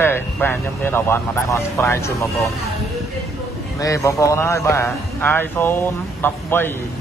ខេបាទខ្ញុំមានអវ៉ាន់មកដាក់មក spray ជូនបងប្អូននេះបងប្អូនហើយបាទ iPhone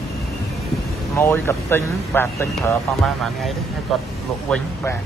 13មួយក៏ទិញបាទទិញប្រើប្រហែលមួយថ្ងៃទេហើយគាត់លក់វិញបាទ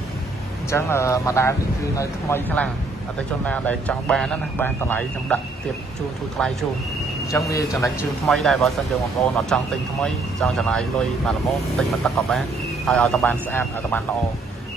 អញ្ចឹងមួយដើមនេះគឺនៅថ្មីខ្លាំងអតិជនណាដែលចង់បានណាបាទតម្លៃខ្ញុំដាក់ទៀតជូនជួយថ្លៃជូនអញ្ចឹងវាចំណេញជឿនថ្មីដែរបើសិនយើងបងប្អូនអត់ចង់ទិញថ្មីចង់ចំណាយលុយមកល្មមទិញមកទឹកក៏បានហើយឲ្យតែបានស្អាតឲ្យតែបានល្អ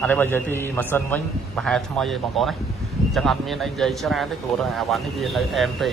អានេះបើនិយាយពីម៉ាស៊ីនវិញប្រហែលថ្មីឯងបងប្អូនណាអញ្ចឹងអត់មានអីនិយាយច្រើនទេព្រោះអាវ៉ាន់នេះវានៅអែមពេក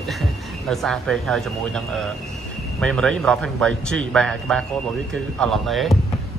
នៅស្អាតពេកហើយជាមួយនឹងអឺ memory 128G បាទក្បាលកូដរបស់វាគឺ LNA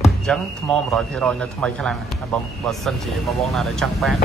អញ្ចឹងថ្ម100%នៅថ្មីខ្លាំងបើបើសិនជាបងប្អូនណាដែលចង់បាន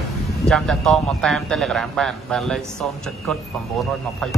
ចាំតាក់តងមកតាម Telegram បានបានលេខ0.923 681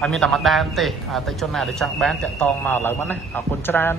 ហើយមានតែមួយដើមទេអតិជនណាដែលចង់បានតាក់តងមកឥឡូវមកណាអរគុណច្រើន